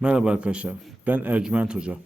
Merhaba arkadaşlar, ben Ercüment Hoca.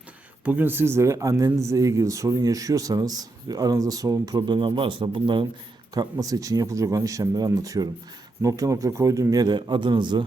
Bugün sizlere annenizle ilgili sorun yaşıyorsanız, aranızda sorun problemler varsa bunların kalkması için yapılacak olan işlemleri anlatıyorum. Nokta nokta koyduğum yere adınızı,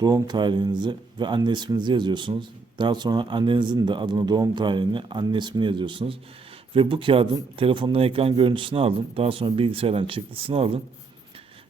doğum tarihinizi ve anne isminizi yazıyorsunuz. Daha sonra annenizin de adını, doğum tarihini, anne ismini yazıyorsunuz. Ve bu kağıdın telefondan ekran görüntüsünü alın. Daha sonra bilgisayardan çıktısını alın.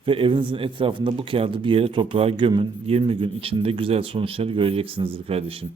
Ve evinizin etrafında bu kağıdı bir yere toprağa gömün. 20 gün içinde güzel sonuçları göreceksinizdir kardeşim.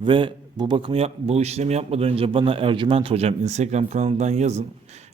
Ve bu bakımı yap, bu işlemi yapmadan önce bana Ercüment Hocam Instagram kanalından yazın.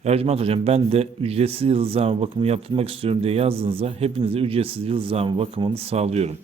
Ercüment Hocam ben de ücretsiz yıldızlama bakımı yaptırmak istiyorum diye yazdığınızda hepinize ücretsiz yıldızlama bakımını sağlıyorum.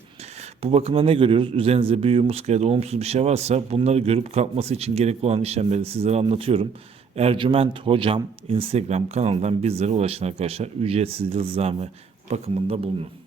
Bu bakımda ne görüyoruz? Üzerinizde büyü, muska ya da olumsuz bir şey varsa bunları görüp kalkması için gerekli olan işlemleri sizlere anlatıyorum. Ercüment Hocam Instagram kanalından bizlere ulaşın arkadaşlar. Ücretsiz yıldızlama bakımında bulunun.